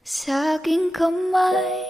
Sa aking kamay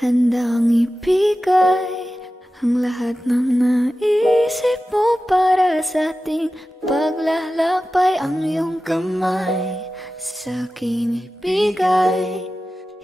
Handang ibigay Ang lahat ng naisip mo Para sa ating paglalakbay. Ang iyong kamay Sa akin ibigay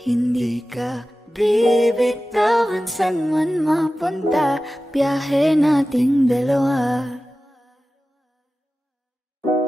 Hindi ka bibitawan Saan man mapunta Biyahe nating dalawa.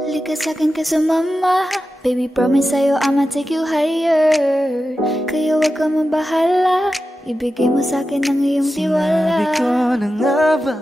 Lika sa'kin ka sumama Baby promise sa'yo I'ma take you higher. Kaya wag ka mabahala. Ibigay mo sa'kin ang iyong tiwala. Sinabi ko na nga ba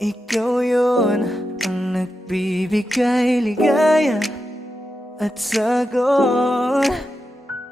Ikaw yun Ang nagbibigay ligaya At sagot?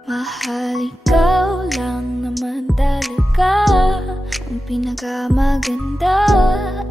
Mahal ikaw lang naman talaga Ang pinakamaganda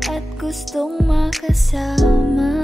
At gustong makasama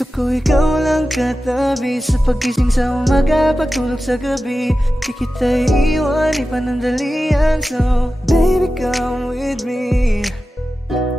Gusto ko ikaw lang katabi Sa pagising sa umaga Pagtulog sa gabi. Di kita iiwan Ipanandalian So baby come with me.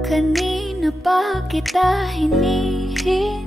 Kanina pa kita hinihintay.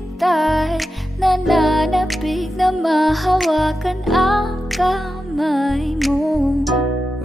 Nananapig na mahawakan ang kamay mo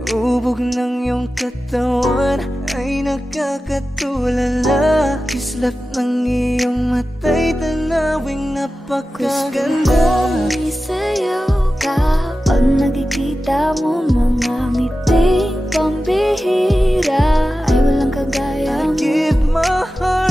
Ubog ng iyong katawan Ay nakakatulala Kislap ng iyong matay Tanawing napakaganda. Gusto isayaw ka Pag nakikita mo mga ngiting pambihira Ay walang kagaya mo Give my heart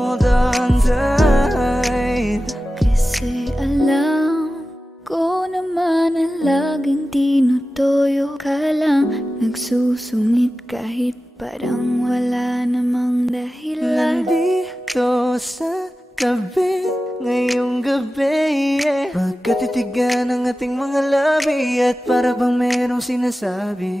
ating mga labi At para bang merong sinasabi.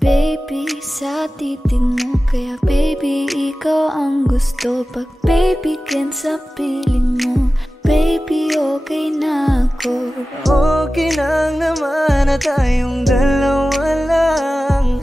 Baby, sa titig mo Kaya baby, ikaw ang gusto. Pag baby, can sa piling mo Baby, okay na ako. Okay lang naman na tayong dalawa lang.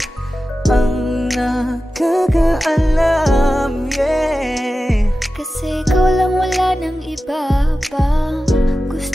Ang nakakaalam, yeah. Kasi ikaw lang wala ng iba pa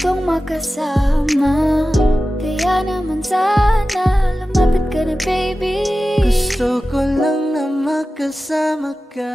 Gustong makasama. Kaya naman sana Lumapit ka na baby. Gusto ko lang na makasama ka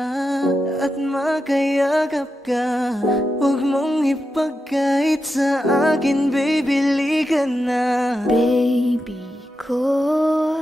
At makayagap ka. Huwag mong ipagkait sa akin Baby, lika na. Baby ko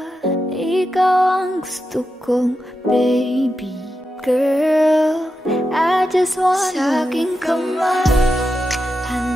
Ikaw ang gusto kong baby girl. I just wanna Sa aking kamay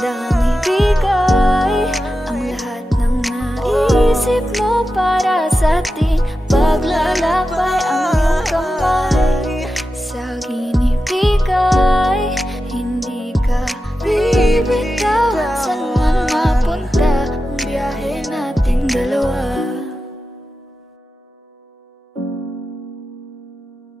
Handang ibigay Ang lahat ng naisip mo Para sa ating paglalakbay Ang iyong kamay. Sa akin ibigay Hindi ka bibitawan Saan man mapunta Ang biyahe nating dalawa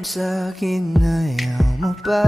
noon sa'kin ayaw mo pa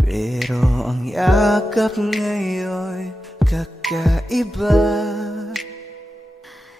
Pero ang yakap ngayon kakaiba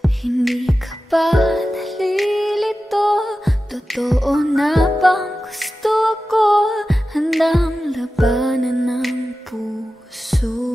Hindi ka ba nalilito? Totoo na bang gusto ko? Handang labanan ng puso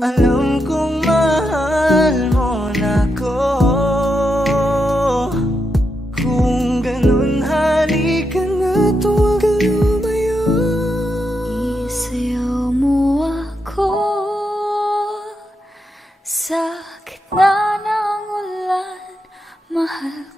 Alam kong mahal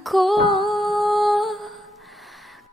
ko.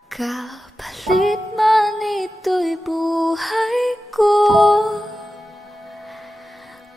Kapalit man ito'y buhay ko.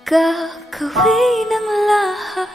Gagawin ang lahat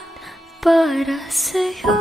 para sa'yo.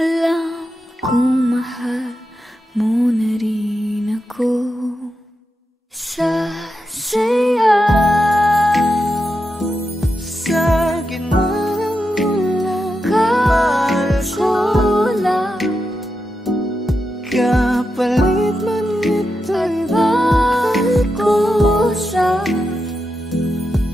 Alam kong mahal mo na rin ako. Sasayaw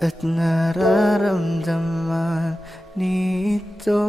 At nararamdaman nito.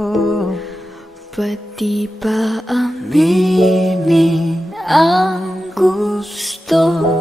Pati ba aminin ang gusto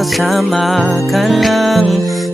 makasama ka lang.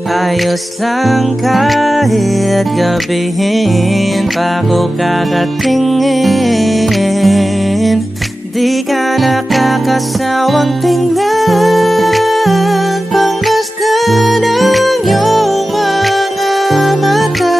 Ayos lang kahit gabihin pa ko kakatingin. Di ka nakakasawang tingnan Pangmasdan ang iyong mga mata.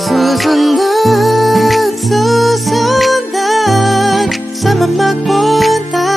Susundan, susundan Sama magpunta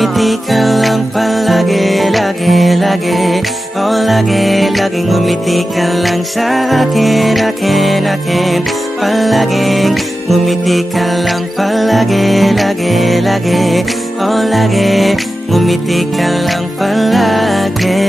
ngumiti ka lang palagi, lagi, lagi. Oh, lagi, lagi ngumiti ka lang sa akin, akin, akin. Palaging ngumiti ka lang palagi, lagi, lagi. Oh, lagi, ngumiti ka lang palagi.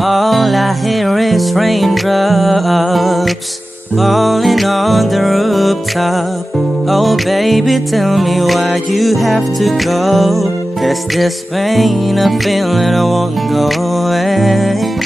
All I hear is raindrops falling on the rooftop. Oh, baby, tell me why you have to go. There's this pain, a feeling I won't go away.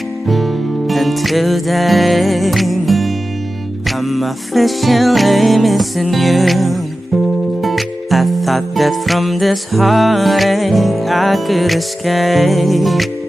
And today, I'm officially missing you. I thought that from this heartache I could escape.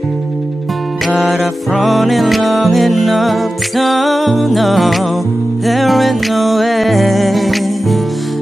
But I've run it long enough to know there ain't no way.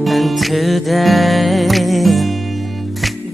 And today,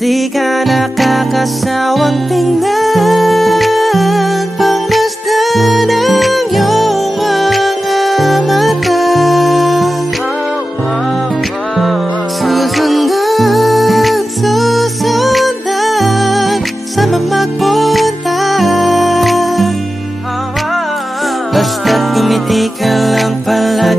di ka nakakasawang tingnan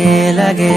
lagi, lagi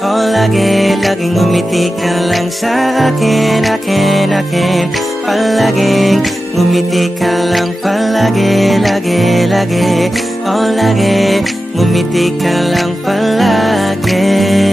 Oh, lagi, laging ngumiti ka lang sa akin, akin, akin. Palaging ngumiti ka lang palagi, lagi, lagi Oh, lagi, ngumiti ka lang palagi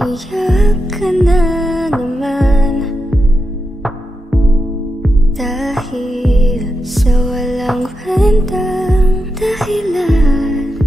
Umiyak ka na naman. Dahil sa walang kwentang dahilan.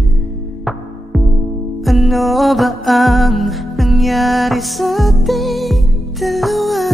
Ano ba ang nangyari sa ating dalawa?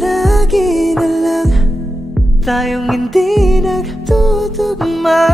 Lagi na lang tayong hindi nagtutugma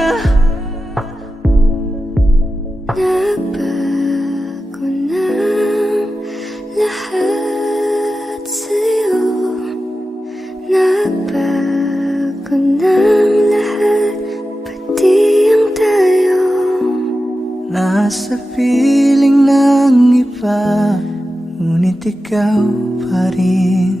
ikaw pa rin.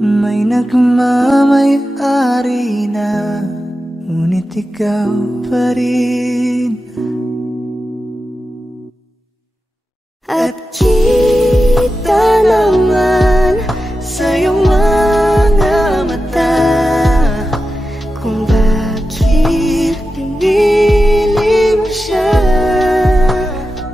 May nagmamayari na Ngunit ikaw pa rin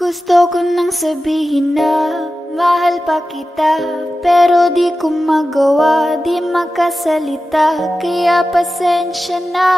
Gusto ko nang sabihin na mahal pa kita Pero di ko magawa, di makasalita Kaya pasensya na.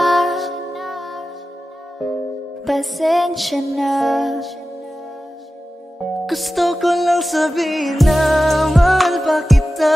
Pasensya na. Gusto ko lang sabihin na mahal pa kita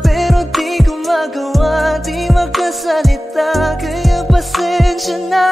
Pero di ko magawa, di magkasalita. Kaya pasensya na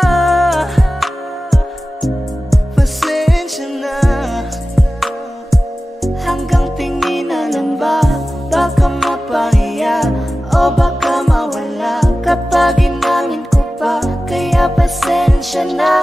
pasensya na.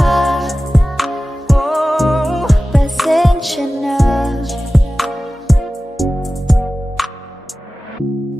Oh Pasensya na.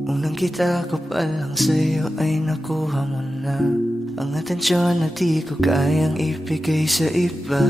Unang kita ko pa lang sa'yo ay nakuha mo na. Ang atensyon na di ko kayang ibigay sa iba.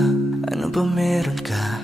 Ano ba meron ka?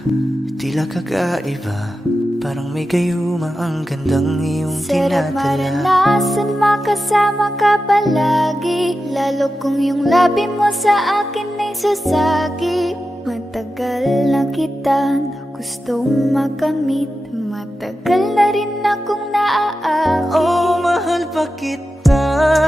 Tila kakaiba Parang may gayuma ang gandang iyong Sarap tinatala maranasan makasama ka palagi. Lalo kung yung labi mo sa akin ay sasagi. Matagal na kita na gustong makamit. Matagal na rin akong naaakit Oh, mahal pa kita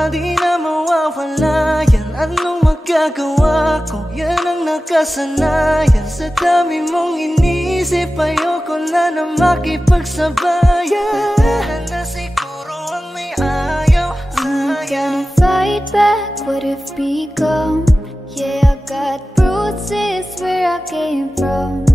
Di na mawawala yan Anong magagawa ko? Yan ang nakasanayan. Sa dami mong inisip Ayoko na na makipagsabayan. Wala na siguro ang may ayaw. I'm gonna fight back what if become Yeah, I got bruises where I came from.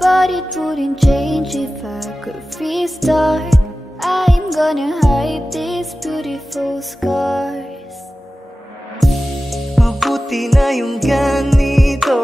But it wouldn't change if I could restart I'm gonna hide these beautiful scars. Mabuti na yung ganito.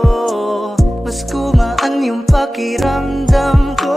Mas kumaan yung pakiramdam ko.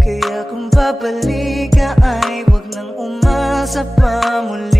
Kaya kung babalik ka ay Wag nang umasa pa muling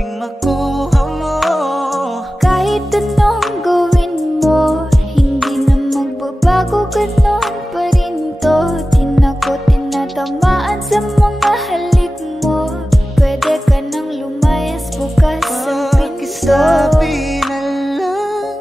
Pakisabi na lang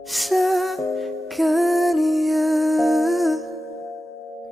sa kanya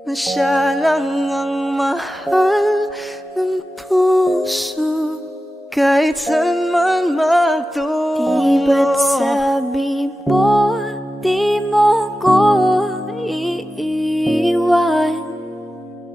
Na siya lang ang mahal ng puso Kahit saan man magtungo Di ba't sabi mo Di mo ko iiwan.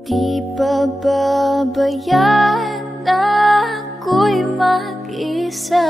Di ba babayaan na ako'y mag-isa.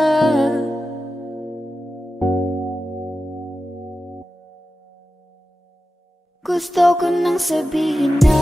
Gusto ko nang sabihin na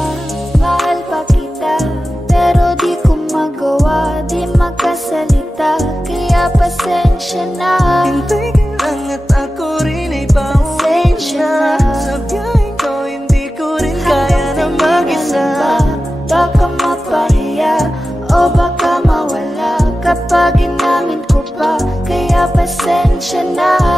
Mahal pa kita Pero di ko magawa Di makasalita Kaya pasensya na. Hintay ka lang at ako rin ay pauwi Pasensya na.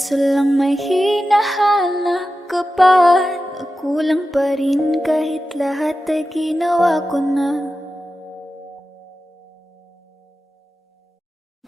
Kaso lang may hinahanap ka pa. Nagkulang pa rin kahit lahat ay ginawa ko na.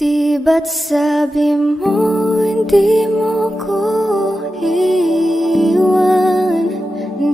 Di ba't sabi mo hindi mo ko iwan?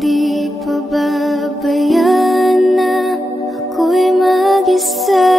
Di pa babayaan na ako'y mag-isa?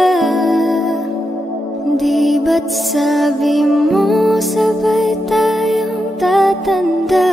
Di ba't sabi mo sabay tayong tatanda?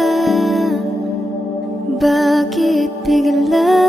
Bakit bigla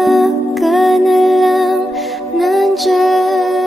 ka na lang nandyan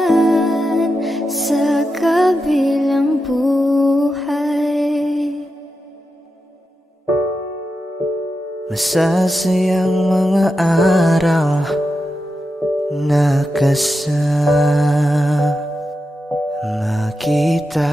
Sa kabilang buhay? Masasayang mga araw na kasama Nakita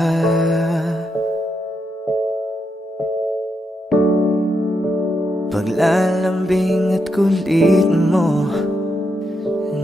Paglalambing at kulit mo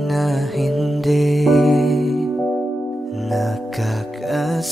Na hindi Nakakasawa.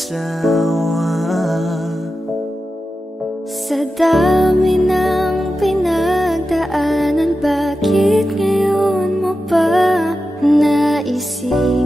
Sa dami ng pinagdaanan Bakit ngayon mo pa naisip?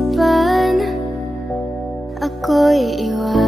Cô yêu ai.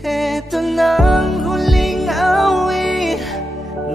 Ito nang huling awit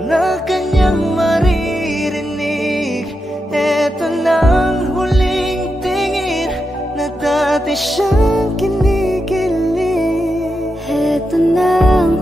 na kanyang maririnig. Ito nang huling tingin na dati siyang kinikilig. Ito nang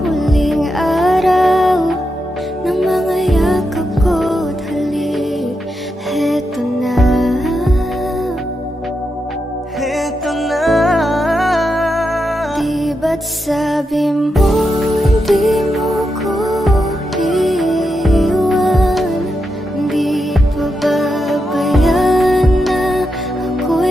Sabi mo hindi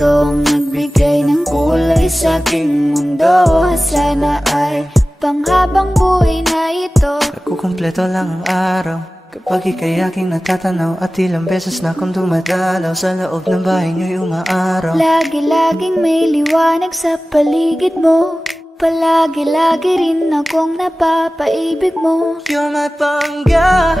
Ikaw ang nagbigay ng kulay sa aking mundo. Sana ay panghabang buhay na ito. Nagkukumpleto lang ang araw. Kapag ika'y aking natatanaw At ilang beses na akong dumadalaw Sa loob ng bahay niyo'y umaaraw. Lagi-laging may liwanag sa paligid mo. Palagi-lagi rin akong napapaibig mo. You're my pangga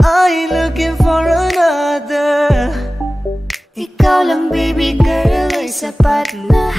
I'm looking for another. Ikaw lang baby girl ay sapat na.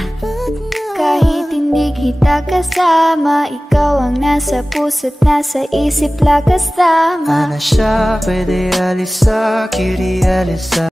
Kahit hindi kita kasama Ikaw ang nasa puso't nasa isip lakas tama. Ana siya, pwede alisa, cutie alisa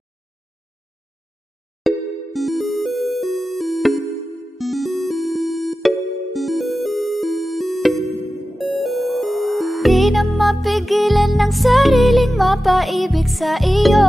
Di na mapigilan ng sariling mapaibig sa iyo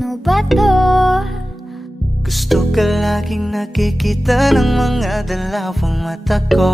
Ano ba to? Gusto ka laging nakikita ng mga dalawang mata ko.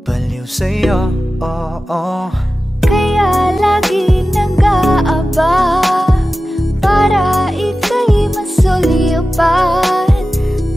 Baliw sa'yo, oo, oh, Kaya lagi nag-aaba Para ika'y masulipan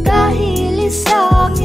Dahil isang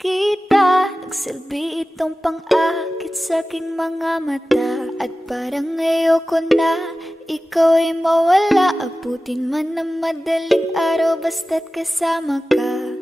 nakita Nagsilbi itong pang-akit sa aking mga mata. At parang ayoko na ikaw ay mawala. Abutin man ng madaling araw basta't kasama ka.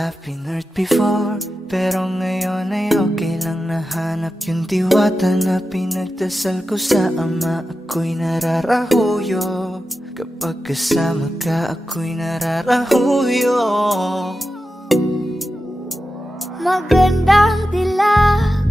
I've been hurt before Pero ngayon ay okay lang nahanap yung diwata na pinagdasal ko sa ama. Ako'y nararahuyo. Kapag kasama ka ako'y nararahuyo Magandang dilag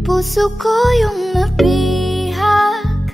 Puso ko yung nabihag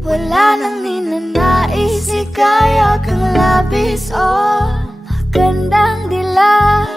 Wala nang ninanais Ikaya kang labis Oh, magandang dilag.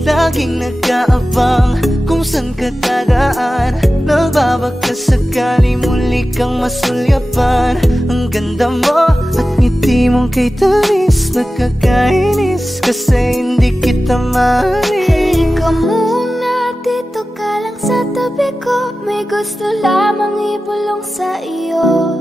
Laging nag-aabang kung saan ka dadaan. Nagbabaka sakali muli kang masulyapan. Ang ganda mo at ngiti mong kay tamis Nakakainis kasi hindi kita mahalin Halika muna Dito ka lang sa tabi ko. May gusto lamang ibulong sa iyo.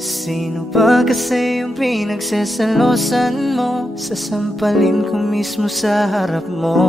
Sino ba kasi yung pinagsasalosan mo? Sasampalin ko mismo sa harap mo.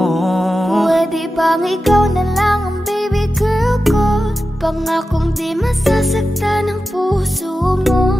Pwede bang ikaw na lang ang baby girl ko? Pangakong di masasaktan ang puso mo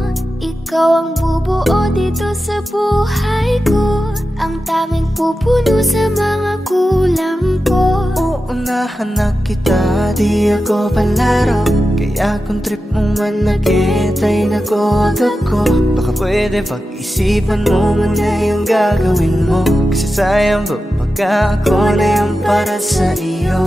Ikaw ang bubuo dito sa buhay ko. Ang tanging pupuno sa mga kulang ko. Uunahan na kita, di ako palaro. Kaya kung trip mo man nag-etay na ko. Ako Baka pwede pag-isipan mo muna yung gagawin mo. Kasi sayang ba pagka ako na yung para sa iyo.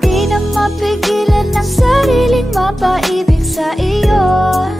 Di na mapigilan ng sariling mapaibig sa iyo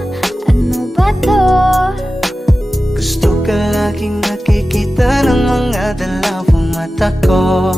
Ba to? Gusto ka laging nakikita ng mga dalawang mata ko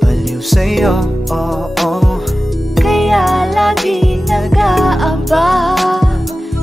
Baliw sa'yo, oo oh, Kaya lagi nag-aaba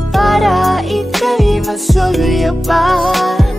Para ika'y masulipan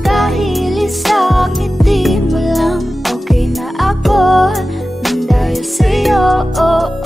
Dahil isang ngiti mo lang Okay na ako Nang dahil sa'yo oh, oh.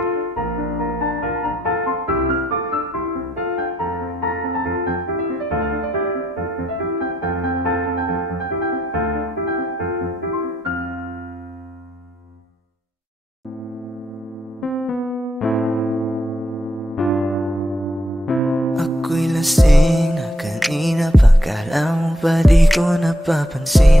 haven't seen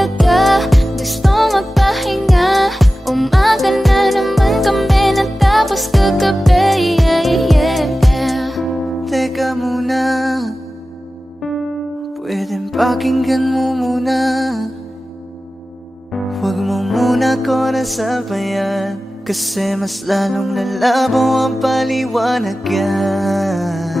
panagaan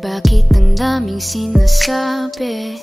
Bakit ang daming sinasabi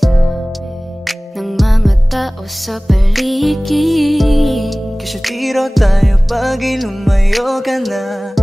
Ng mga tao sa paligid? Kasi tiro tayo pag lumayo ka na.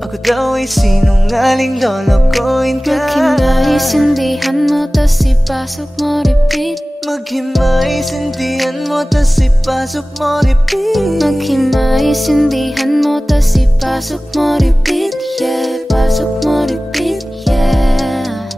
Ako daw ay sinungaling lolokoin ka. Pag hinaisindihan mo tas ipasok mo repeat. Maghimay, sindihan mo, tas ipasok mo, repeat. Maghimay, sindihan mo, tas ipasok mo, repeat. Yeah, pasok mo, repeat. Yeah.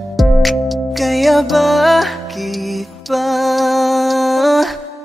Kaya bakit ba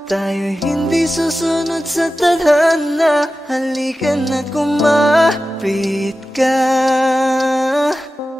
Tayo hindi susunod sa tadhana? Halika na kumapit ka.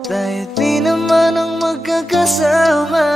Tayo di naman ang magkakasama.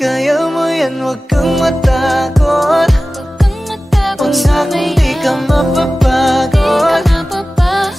Kaya mo yan, huwag kang matakot. Huwag kang matakot sa may di ka mapapagod.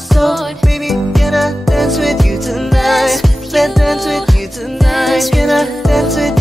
So baby, can I dance with you tonight? Let's dance with you tonight. Can I dance with you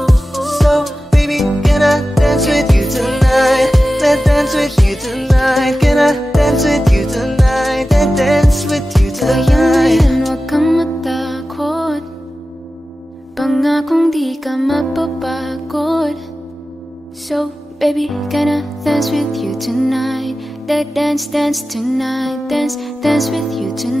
dance tonight, dance, dance with you tonight.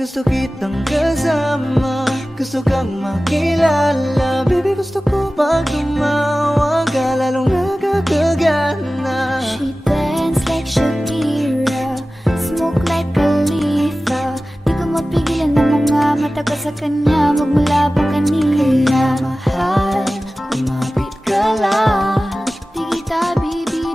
gusto kitang kasama Gusto kang makilala. Baby, gusto ko pag tumawag ka Lalong nakakagana She dance like Shakira Smoke like Khalifa. Di ko mapigilan ng mga mata ko sa kanya Magmula pa kanina.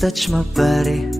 Just touch my body.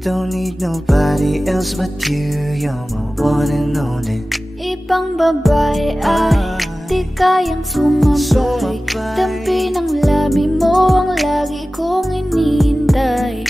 Don't need nobody else but you, you're my one and only. Ibang babae ay di kayang sumabay. Dampi ng labi mo ang lagi kong inihintay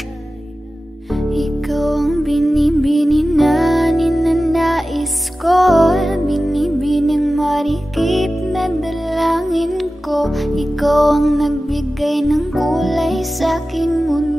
Ikaw ang binibini na ninanais ko. Binibining marikit na dalangin ko. Ikaw ang nagbigay ng kulay sa aking mundo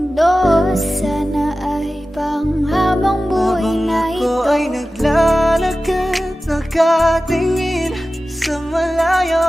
Sana ay panghabang buhay Habang na ako ito. ay naglalakad Nakatingin sa malayo.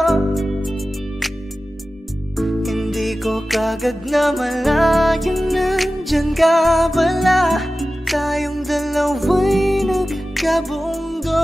Hindi ko kagad na malayang nandyan ka pala. Tayong dalawa'y nagkabunggo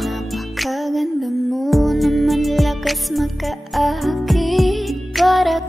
Napakaganda mo naman lakas Para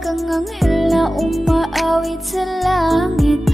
kang anghel na umaawit sa langit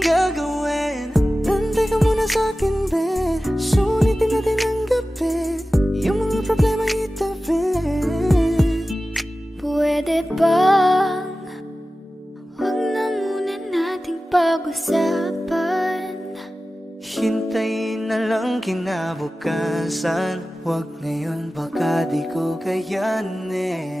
kinabukasan Huwag ngayon baka di ko kayanin.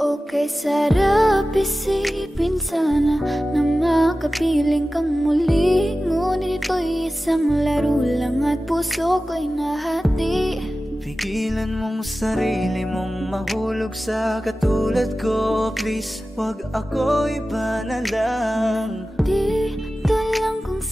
Okay, sarap isipin sana Na makapiling kang muli. Ngunit ito'y isang laro lang At puso ko'y nahati. Pigilan mong sarili mong mahulog sa katulad ko Please, wag ako iba na lang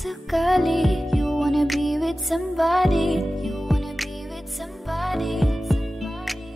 sakali You wanna be with somebody. You wanna be with somebody. Somebody, somebody.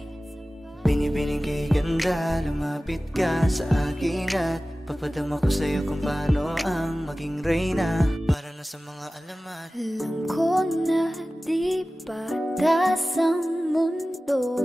Binibining kay ganda, lumapit ka sa akin at Papadama ko sa'yo kung paano ang maging reyna. Para na sa mga alamat. Alam ko na di patas ang mundo.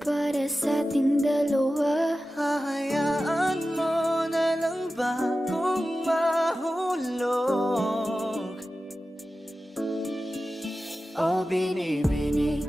Para sa ating dalawa Hahayaan mo na lang ba mahulog Oh, bini-bini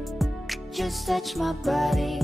Just touch my body.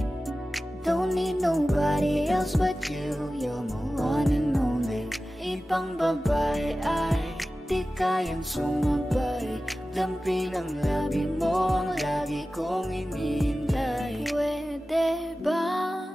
Don't need nobody else but you. You're my one and only. Ibang babae ay di kayang sumabay. Dampi ng labi mo ang lagi kong inihintay Pwede ba?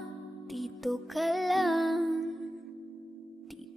Dito ka lang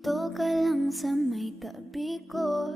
dito ka lang sa may tabi ko.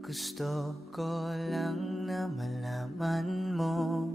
Gusto ko lang na malaman mo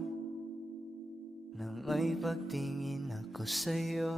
Na may pagtingin ako sa'yo.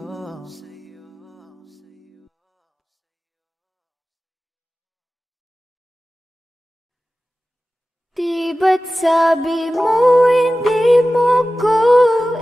Di ba't sabi mo hindi mo ko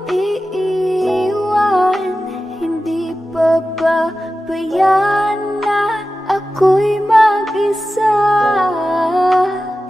iiwan? Hindi pa ba bayan na ako'y mag-isa.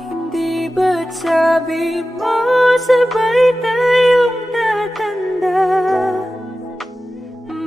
Hindi ba't sabi mo sabay tayong tatanda?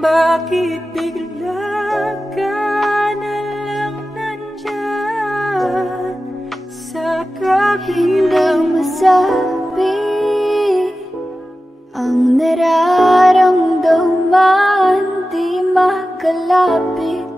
Bakit bigla ka na lang nandyan? Sa Hindi kabilang masabi Ang nararamdaman Di makalapit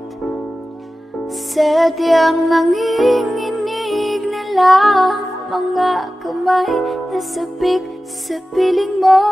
Sadyang nanginginig na lang Mga kamay na sabik sa piling mo.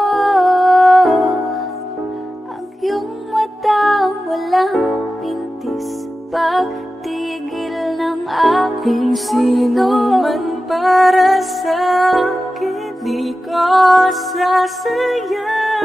Ang iyong mata walang pintis Pagtigil ng aking Kung sino man para sa akin Di ko sasayangin.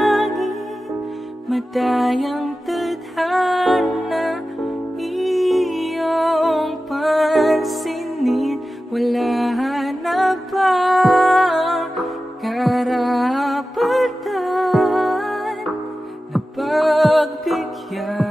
Madayang tadhana Iyong pansinin. Wala na bang karapatan Na pagbigyan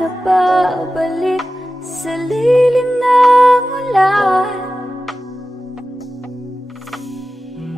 ka na ba balik sa lilim ng ulan?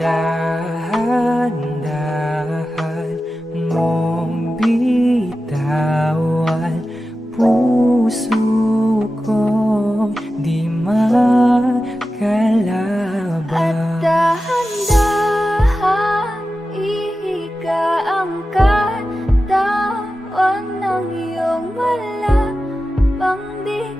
Dahan-dahan mong bitawan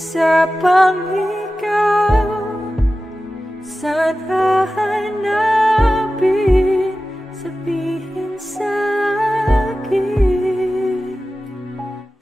isa pang ikaw? Saan hahanapin? Sabihin sa'kin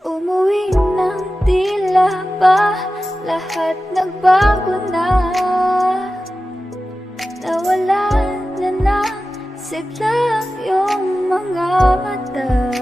Umuwi ng tila ba Lahat nagbago na Nawala na ng sigla yung mga mata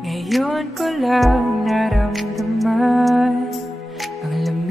Ngayon ko lang naramdaman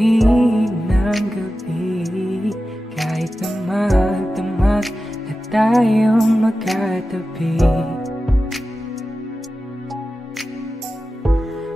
lamig ng gabi Kahit na magdamag na tayong magkatabi.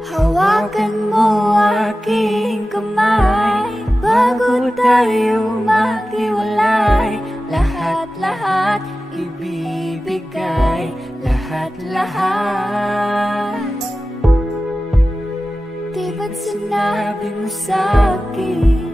Hawakan mo aking kamay Bago tayo maghiwalay Lahat-lahat ibibigay. Lahat-lahat sinabi mo sa'kin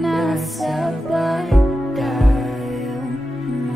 Nasabay tayong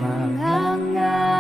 mangangarap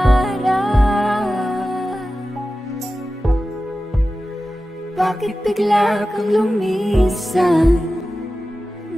Bakit bigla kang lumisan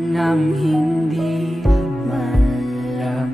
Nang hindi man lang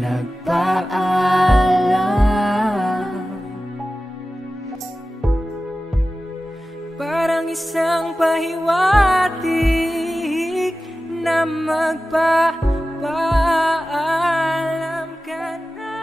nagpaalam isang pahiwatig Na magpapaalam ka na.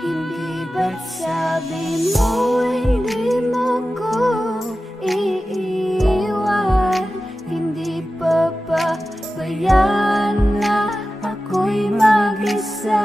Hindi ba't sabi mo hindi mo ko iiwan? Hindi pa ba bayan na ako'y mag-isa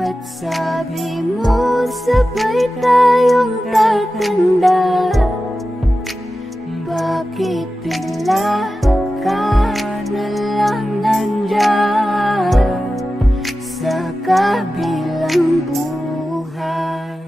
ba't sabi mo sabay tayong tatanda? Bakit bigla ka na lang nandyan? Sa kabilang buhay.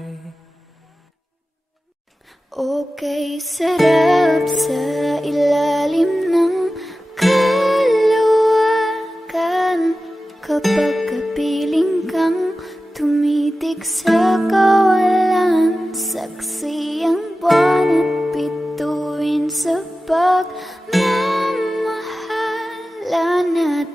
Okay, sarap sa ilalim